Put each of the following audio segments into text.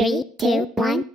Three, two, one,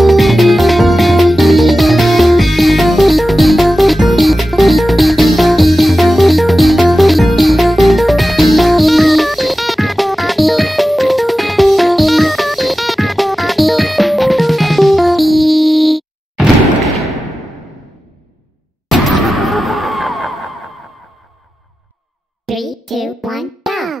Three, two, one, go!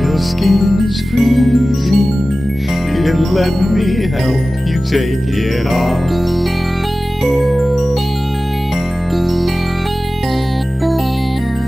Your skin is freezing, here let me help you take it off.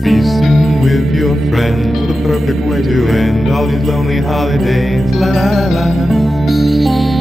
Feasting with your friends, the perfect way to end all these lonely holidays. La la la.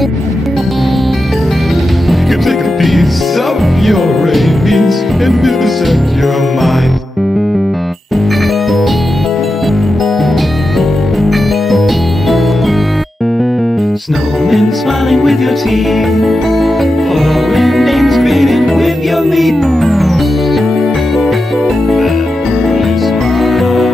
You can take a piece of your rabies and this your mind. Snowmen smiling with your teeth, foreign names grinning with your meat.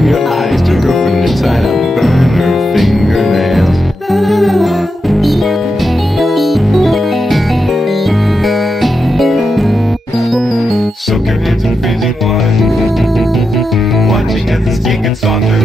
from your eyes. Took her from the side and burned her fingernails. Soak your hands in freezing water. Watching as the skin gets softer.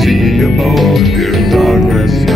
See a bone, your darkness.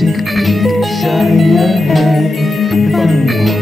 Peek inside your head. And find